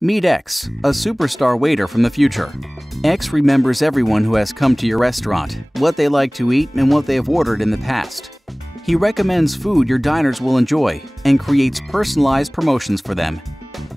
Meet X, a superstar waiter from the future. X remembers everyone who has come to your restaurant, what they like to eat, and what they have ordered in the past. He recommends food your diners will enjoy and creates personalized promotions for them.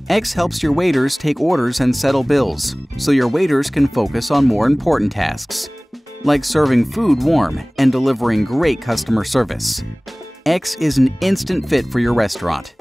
X helps your waiters take orders and settle bills, so your waiters can focus on more important tasks, like serving food warm and delivering great customer service. X is an instant fit for your restaurant.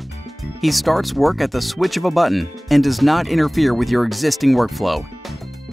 He starts work at the switch of a button and does not interfere with your existing workflow.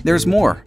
There's more.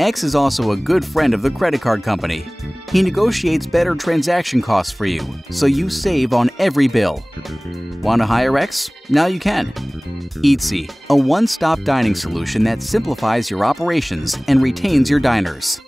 X is also a good friend of the credit card company. He negotiates better transaction costs for you, so you save on every bill. Want to hire X? Now you can. Eatsy, a one-stop dining solution that simplifies your operations and retains your diners.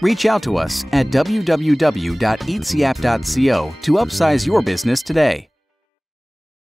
Reach out to us at www.eatsyapp.co to upsize your business today.